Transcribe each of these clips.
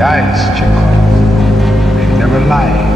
lies, Chico. She never lied.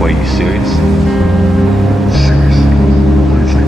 What are you serious? Seriously. Honestly.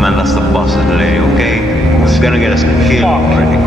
Man, that's the boss's lady, okay? It's gonna get us killed already.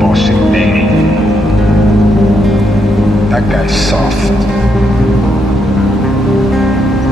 Bossy lady. That guy's soft.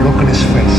Look at his face.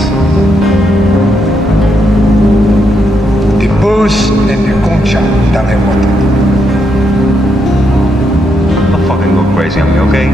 The booze and the concha dale water. Don't fucking go crazy on me, okay?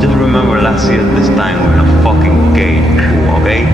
Just remember last year this time we were in a fucking gay pool, okay?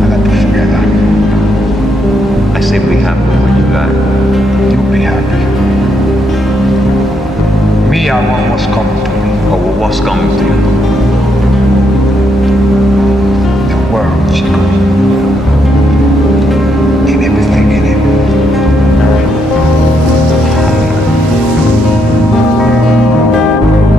I like to forget that. I say be happy when you got. You'll be happy. Me, I want what's coming to me. Or oh, what's coming to you.